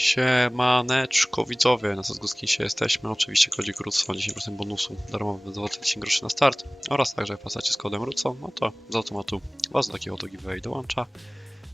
Siemaneczko widzowie, na Sasguskinsie jesteśmy, oczywiście kodzik RUCO, 10% bonusu, darmowy za 10 groszy na start oraz także jak wpłacacie z kodem RUCO, no to z automatu was do takiego giveaway dołącza.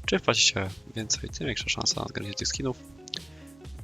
Czym wpłacicie więcej, tym większa szansa na zgarnięcie tych skinów.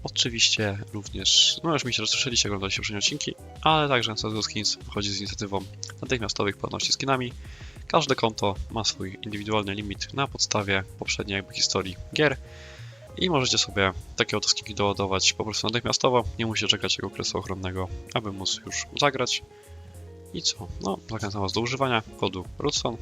Oczywiście również, no już mi się rozsłyszeliście, oglądaliście poprzednie odcinki, ale także Sasguskins wychodzi z inicjatywą natychmiastowych płatności skinami. Każde konto ma swój indywidualny limit na podstawie poprzedniej jakby historii gier i możecie sobie takie oto skinki doładować po prostu natychmiastowo, nie musicie czekać jego okresu ochronnego, aby móc już zagrać. I co? No, zachęcam was do używania kodu RUCON,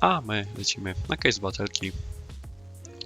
a my lecimy na case batelki.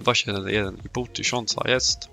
Właśnie 1,5 tysiąca jest.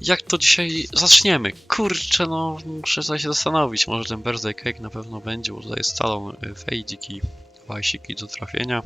Jak to dzisiaj zaczniemy? Kurczę, no muszę tutaj się zastanowić. Może ten birthday cake na pewno będzie, bo tutaj salon y, fejdiki, wajsiki do trafienia.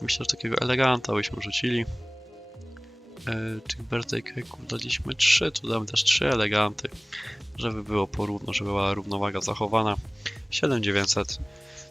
Myślę, że takiego eleganta byśmy rzucili. E, tych birthday cake'ów daliśmy 3, tu damy też 3 eleganty, żeby było porówno, żeby była równowaga zachowana. 7900,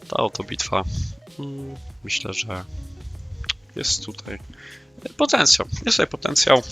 ta oto bitwa. Mm, Myślę, że jest tutaj potencjał. Jest tutaj potencjał.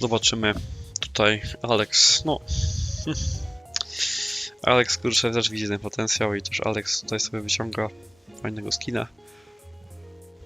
Zobaczymy tutaj Alex, no Alex kurczę też widzi ten potencjał i też Alex tutaj sobie wyciąga fajnego skina.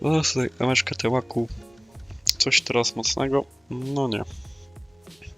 No tutaj emeczkę tełaku. Coś teraz mocnego? No nie.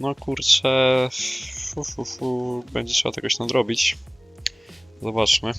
No kurczę. Fu, fu, fu. Będzie trzeba tegoś nadrobić. Zobaczmy.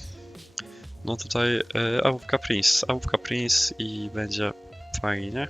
No tutaj AWP Prince. AWP Prince i będzie fajnie.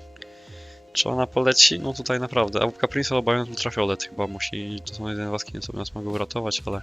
Czy ona poleci? No tutaj naprawdę. AWP Prince albo Bion Ultrafiolet chyba musi. To są jedyne dwa skiny, co nas mogą uratować, ale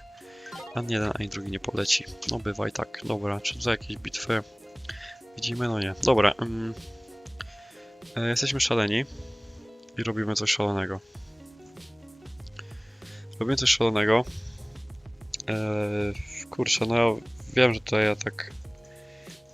ani jeden, ani drugi nie poleci. No bywa i tak. Dobra, czy tutaj jakieś bitwy widzimy? No nie. Dobra. Mm. E, Jesteśmy szaleni i robimy coś szalonego. Robimy coś szalonego. Eee, kurczę, no ja wiem, że tutaj ja tak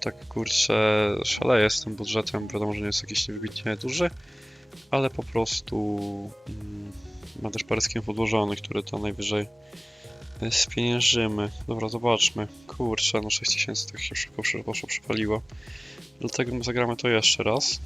tak kurczę szaleję z tym budżetem. Wiadomo, że nie jest jakiś wybitnie duży, ale po prostu mm, mam też parę skinów odłożonych, które to najwyżej e, spieniężymy. Dobra, zobaczmy. Kurczę, no 6000 tak się szybko poszło, przypaliło. Dlatego zagramy to jeszcze raz.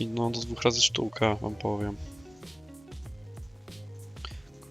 I no do dwóch razy sztuka, wam powiem.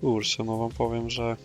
Kurczę, no wam powiem, że...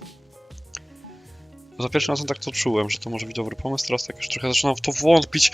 Za pierwszym razem tak to czułem, że to może być dobry pomysł, teraz tak już trochę zaczynam w to wątpić.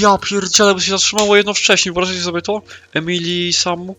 Ja pierdzielę, by się zatrzymało jedno wcześniej, wyobraźcie sobie to? Emilii i Samu,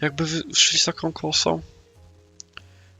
jakby wy- szli z taką kosą.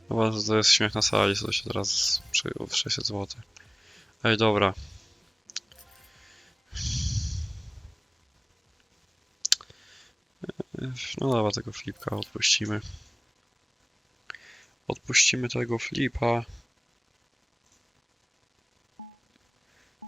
Chyba, to jest śmiech na sali, co się teraz przejęło w 600 zł. Ej, dobra. No dobra, tego flipka odpuścimy. Odpuścimy tego flipa.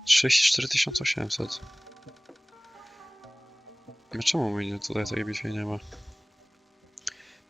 34800. A czemu mnie tutaj tej bitwy nie ma?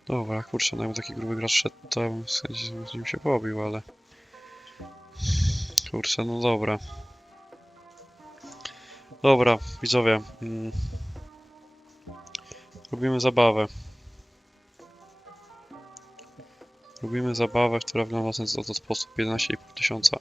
Dobra, kurczę, no jakby taki gruby gracz szedł, bym w sensie z nim się pobił, ale... Kurczę, no dobra. Dobra, widzowie. Mm. Robimy zabawę. Robimy zabawę, która wygląda w ten sposób. 11,5 tysiąca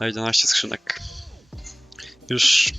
na 11 skrzynek. Już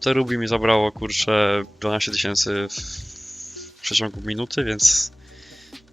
to Ruby mi zabrało, kurczę, 12 tysięcy w przeciągu minuty, więc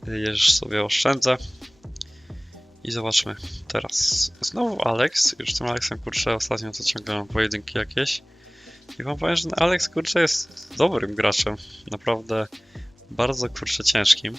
już sobie oszczędzę. I zobaczmy teraz. Znowu Alex. Już z tym Alexem, kurczę, ostatnio to ciągle mam pojedynki jakieś. I wam powiem, że Alex, kurczę, jest dobrym graczem. Naprawdę bardzo, kurczę, ciężkim.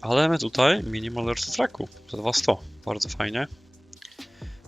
Ale my tutaj minimal Earth Tracku za 200. Bardzo fajnie.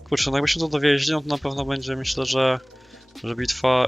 Kurczę, no jakbyśmy to dowieźli, no to na pewno będzie, myślę, że, że bitwa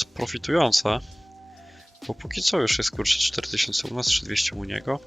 y, profitująca. Bo póki co już jest, kurczę, 4000 u nas, 3200 u niego.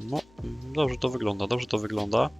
No, mm, dobrze to wygląda, dobrze to wygląda.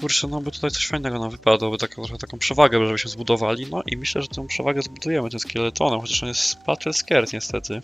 Kurczę, no by tutaj coś fajnego nam wypadło, by taką, trochę taką przewagę, żebyśmy zbudowali. No i myślę, że tę przewagę zbudujemy tym skeletonem, chociaż on jest battle scared niestety.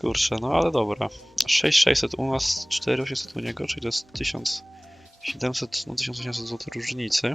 Kurczę, no ale dobra. 6600 u nas, 4800 u niego, czyli to jest 1700, no 1800 zł różnicy.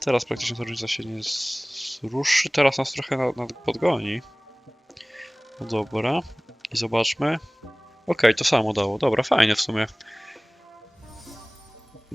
Teraz praktycznie ta różnica się nie zruszy, teraz nas trochę nad, podgoni. No dobra, i zobaczmy. Okej, to samo dało, dobra, fajnie w sumie.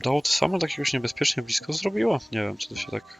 Dało to samo, tak jakoś niebezpiecznie blisko zrobiło? Nie wiem, czy to się tak...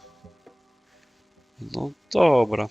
No dobra.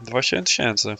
27 tysięcy.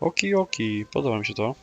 Oki, oki, podoba mi się to.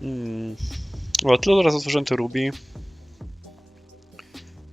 Hmm. O, tyle teraz otworzyłem te ruby.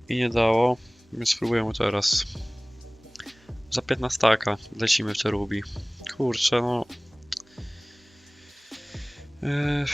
I nie dało, więc spróbujemy teraz. Za 15 staka lecimy w te ruby. Kurczę, no. Yy,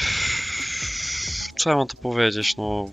Co mam tu powiedzieć, no.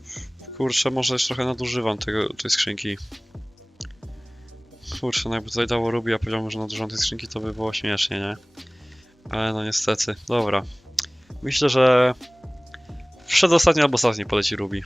Kurczę, może już trochę nadużywam tego, tej skrzynki. Kurczę, no jakby tutaj dało ruby, a powiedziałbym, że nadużywam tej skrzynki, to by było śmiesznie, nie? Ale no niestety. Dobra. Myślę, że przedostatni albo ostatni poleci ruby.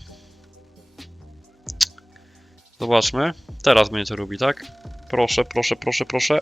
Zobaczmy. Teraz będzie to ruby, tak? Proszę, proszę, proszę, proszę.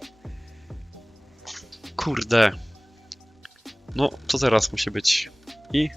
Kurde. No, to teraz musi być. I.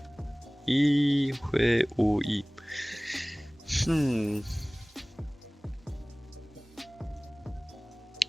I. Chy, u, i. Hmm.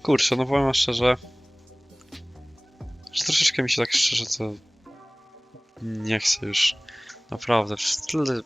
Kurczę, no powiem szczerze. Że troszeczkę mi się tak szczerze to. Nie chcę już. Naprawdę. Tyle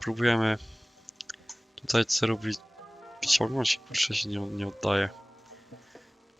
próbujemy tutaj co robić. Wyciągnąć i kurczę się nie, nie oddaje.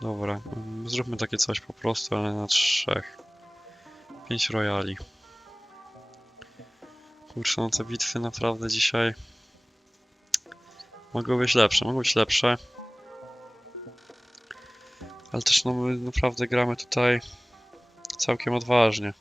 Dobra, mm, zróbmy takie coś po prostu, ale na trzech. Pięć royali. Kurczę, no te bitwy naprawdę dzisiaj mogą być lepsze, mogą być lepsze. Ale też no my naprawdę gramy tutaj całkiem odważnie.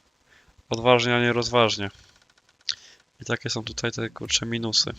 Odważnie, a nie rozważnie. I takie są tutaj te kurcze minusy.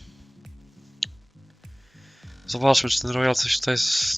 Zobaczmy, czy ten Royal coś tutaj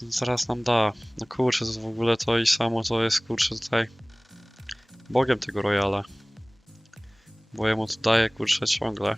zaraz nam da. No kurczę, to w ogóle to i samo to jest kurczę tutaj bogiem tego Royala. Bo jemu to daje kurczę ciągle.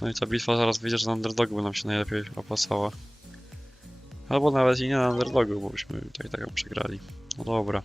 No i ta bitwa zaraz wyjdzie, że na underdogu by nam się najlepiej opłacała. Albo nawet i nie na underdogu, bo byśmy tak tak przegrali. No dobra.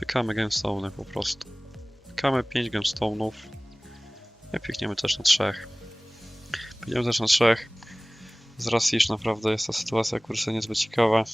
Pykamy gemstone'y po prostu. Pykamy 5 gemstone'ów. I pikniemy też na trzech. Pikniemy też na trzech. Z racji, iż naprawdę jest ta sytuacja kurczę niezbyt ciekawa.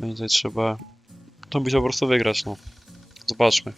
No i tutaj trzeba tą bitwę po prostu wygrać, no. Zobaczmy.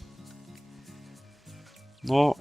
No,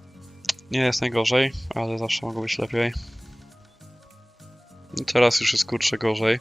nie jest najgorzej, ale zawsze mogło być lepiej. I teraz już jest kurczę gorzej.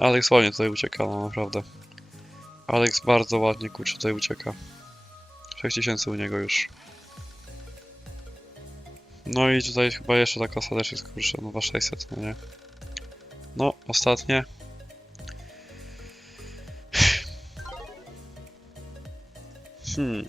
Alex ładnie tutaj ucieka, no naprawdę. Alex bardzo ładnie kurczę tutaj ucieka. 6000 u niego już. No i tutaj chyba jeszcze ta kasa też jest kurczę, no 2600, no nie? No, ostatnie. Hmm.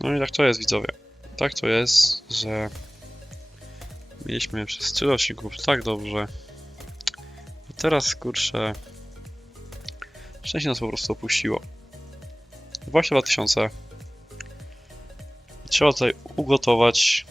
No i tak to jest, widzowie. Tak to jest, że mieliśmy przez 3 odcinków tak dobrze. A teraz, kurczę, szczęście nas po prostu opuściło. 22 tysiące. Trzeba tutaj ugotować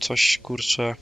coś, kurczę,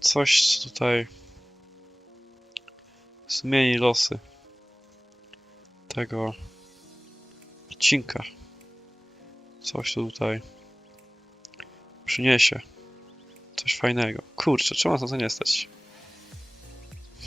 coś co tutaj zmieni losy tego odcinka. Coś tu tutaj przyniesie. Coś fajnego. Kurczę, czemu na to nie stać?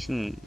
Hmm.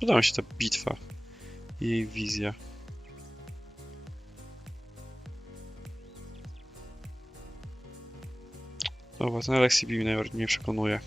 Podoba mi się ta bitwa. I Jej wizja. Dobra, ten Alexi B mnie najbardziej mnie przekonuje.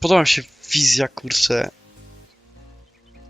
Podoba mi się wizja, kurczę,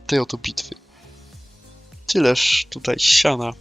tej oto bitwy. Tyleż tutaj siana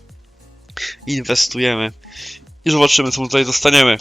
inwestujemy i zobaczymy, co tutaj dostaniemy.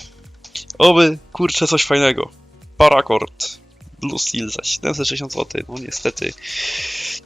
Oby, kurczę, coś fajnego. Paracord. Blue Steel za 760 zł. No niestety,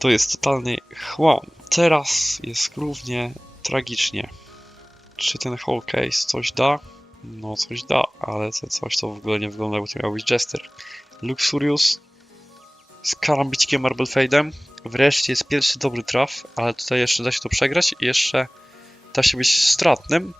to jest totalny chłam. Teraz jest równie tragicznie. Czy ten whole case coś da? No coś da, ale to coś to w ogóle nie wygląda jakby to miał być Jester. Luxurious z karambicikiem Marble Fade'em. Wreszcie jest pierwszy dobry traf, ale tutaj jeszcze da się to przegrać i jeszcze da się być stratnym.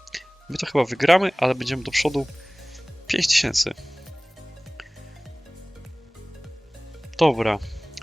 My to chyba wygramy, ale będziemy do przodu 5000. Dobra,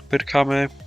pyrkamy.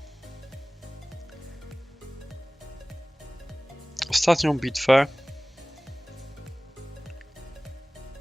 Ostatnią bitwę.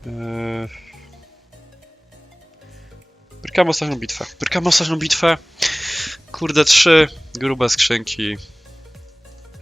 Yy... Pyrkamy ostatnią bitwę. Pyrkamy ostatnią bitwę. Kurde, trzy grube skrzynki.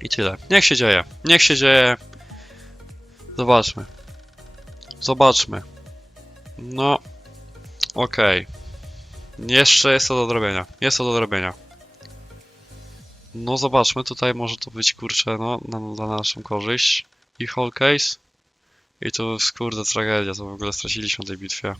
I tyle. Niech się dzieje. Niech się dzieje. Zobaczmy. Zobaczmy. No. Okej. Jeszcze jest to do zrobienia. Jest to do zrobienia. No zobaczmy, tutaj może to być kurczę, no, na, na naszą korzyść. I whole case. I to kurde tragedia, to w ogóle straciliśmy tej bitwie.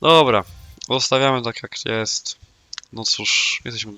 Dobra, zostawiamy tak jak jest. No cóż, jesteśmy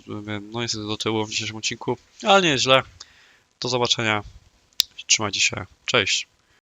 no niestety do tyłu w dzisiejszym odcinku, ale nie jest źle. Do zobaczenia. Trzymajcie się. Cześć.